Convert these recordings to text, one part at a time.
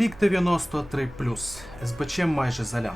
Пік 93 СБЧ майже заля.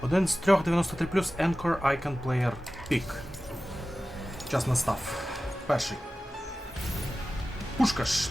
Один з трьох 93 Anchor Icon Player Пік. Час настав. Перший. Пушкаш.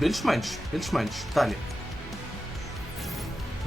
Більш-менш, більш-менш. Далі.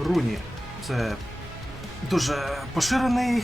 Руні. Це дуже поширений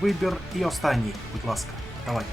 вибір. І останній, будь ласка. Давай.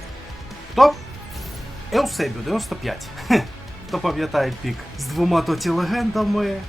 Хто? Еусебіо 95. Хе. Хто пам'ятає пік з двома тоті легендами,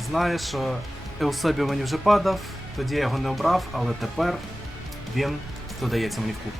знає, що Еусебіо мені вже падав, тоді я його не обрав, але тепер він додається мені в клуб.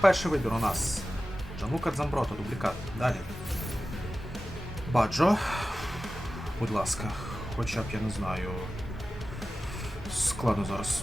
Перший вибір у нас Джанлука Дзамброто, дублікат. Далі. Баджо. Будь ласка, хоча б я не знаю. Складно зараз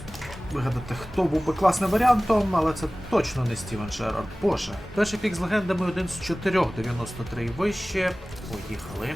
вигадати, хто був би класним варіантом, але це точно не Стівен Джерард. Боже. Перший пік з легендами один з 4, 93 вище. Поїхали.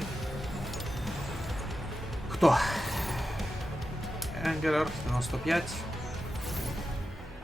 Хто? Енгерер 95.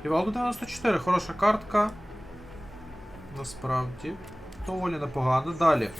Івалду 94, хороша картка. Насправді. Доволі непогано. Далі.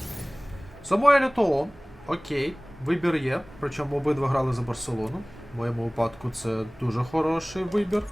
Самуель Етоо. Окей. Вибір є. Причому обидва грали за Барселону. В моєму випадку це дуже хороший вибір.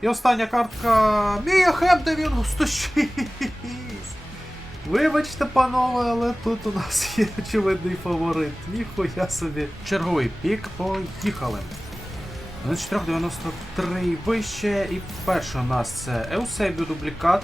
І остання картка. Мія Хеп 96. Вибачте, панове, але тут у нас є очевидний фаворит. Ніхуя собі. Черговий пік. Поїхали. 94-93 вище. І перший у нас це Еусебіо дублікат.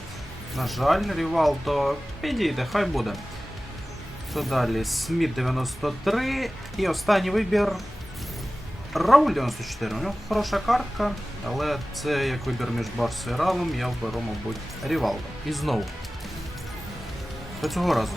На жаль, Рівалдо підійде, хай буде. Що далі? Сміт 93. І останній вибір. Рауль 94. У нього хороша картка, але це як вибір між Барсою і Ралом, я вберу, мабуть, Рівалдо. І знову. До цього разу.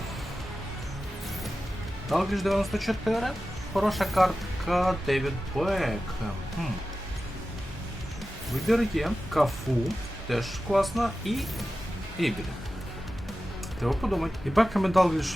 Далгріш 94. Хороша картка Девід. Хм. Вибір є. Кафу. Теж класна. І Ейбілі. Треба подумати. І Бекхем і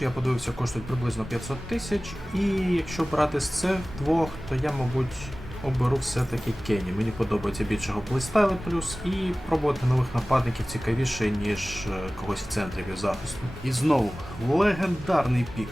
я подивився, коштують приблизно 500 тисяч. І якщо брати з цих двох, то я, мабуть, оберу все-таки Кені. Мені подобається більше його плейстайли плюс і пробувати нових нападників цікавіше, ніж е, когось в центрі від захисту. І знову легендарний пік.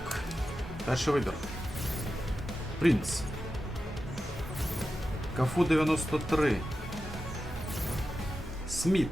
Перший вибір. Принц. Кафу 93. Сміт.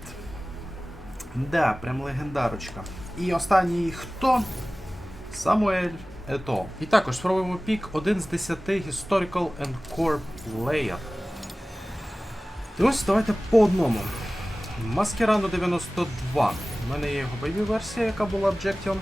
Да, прям легендарочка. І останній хто? Самуель Ето. І також спробуємо пік 1 з 10 Historical and Core Player. І ось давайте по одному. Маскерано 92. У мене є його бойові версія, яка була Objection.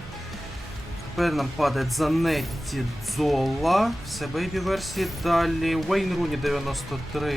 Тепер нам падає Занетті Дзола. Все бейбі версії. Далі Вейн Руні 93.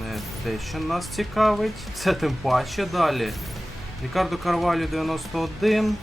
Не те, що нас цікавить. Це тим паче. Далі. Рікардо Карвалю 91.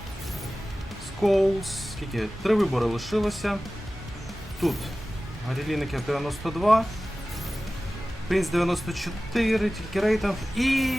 Скоулс. Скільки? Три вибори лишилося. Тут Гаріліників 92. Принц 94, тільки рейтинг і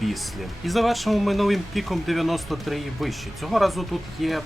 Біслі. І завершимо ми новим піком 93 і вище. Цього разу тут є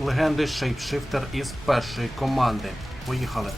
легенди Shapeshifter із першої команди. Поїхали.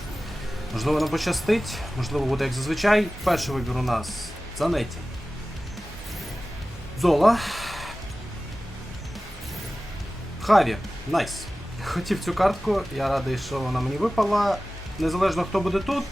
Можливо, нам пощастить, можливо, буде як зазвичай. Перший вибір у нас Занеті. Зола. Хаві. Найс. Хотів цю картку, я радий, що вона мені випала. Незалежно хто буде тут.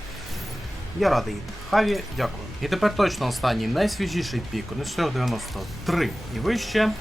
Я радий. Хаві, дякую. І тепер точно останній найсвіжіший пік. 9493 і вище.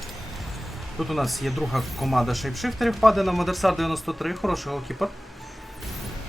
Тут у нас є друга команда шейпшифтерів, падає на Мадерсар 93, хороший голкіпер.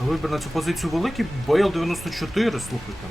Вибір на цю позицію великий. Бейл 94, слухайте.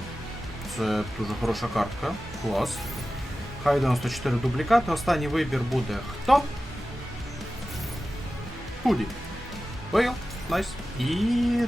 Це дуже хороша картка. Клас. Хай 94 дублікати. Останній вибір буде хто? Пуді. Бейл. Найс. І.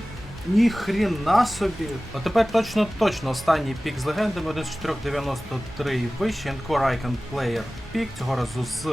Ніхрена собі. А тепер точно точно останній пік з легендами 1 з 493 і вище. Encore Icon Player пік. Цього разу з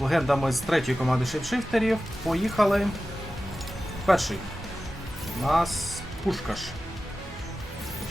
легендами з третьої команди шейпшифтерів. Поїхали. Перший. У нас Пушкаш.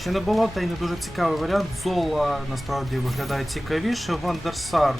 Ще не було, та й не дуже цікавий варіант. Зола насправді виглядає цікавіше. Вандерсар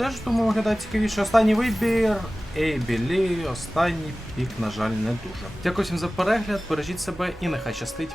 теж думаю виглядає цікавіше. Останній вибір. Ейбілі, останній пік, на жаль, не дуже. Дякую всім за перегляд, бережіть себе і нехай щастить.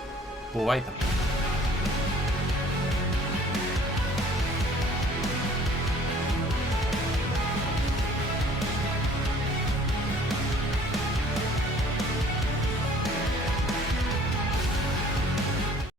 Бувайте!